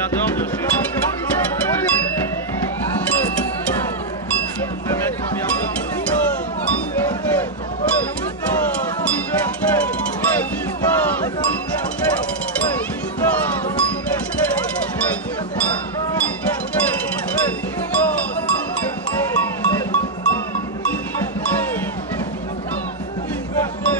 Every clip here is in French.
Obrigadão, meu senhor.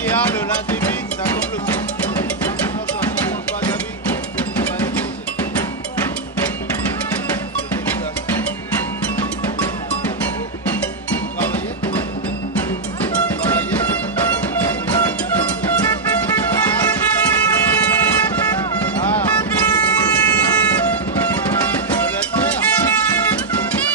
Faire remonter quand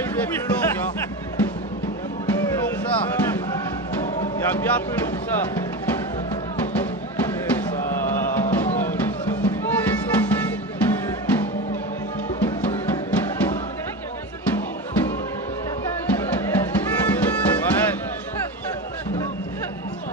il est plus long. Plus long que ça. Il y a bien plus long que ça.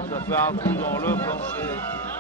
Ça fait un trou dans le plancher.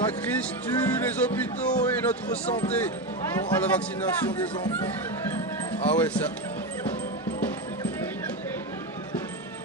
Sa crise tue les hôpitaux et notre santé à la vaccination des enfants. Ah ouais, ça.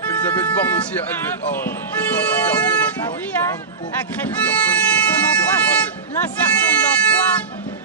Elisabeth Borne aussi, elle. Oh, ah oui, hein, la. Son l'insertion de l'emploi,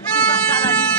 c'est pas faire la vie.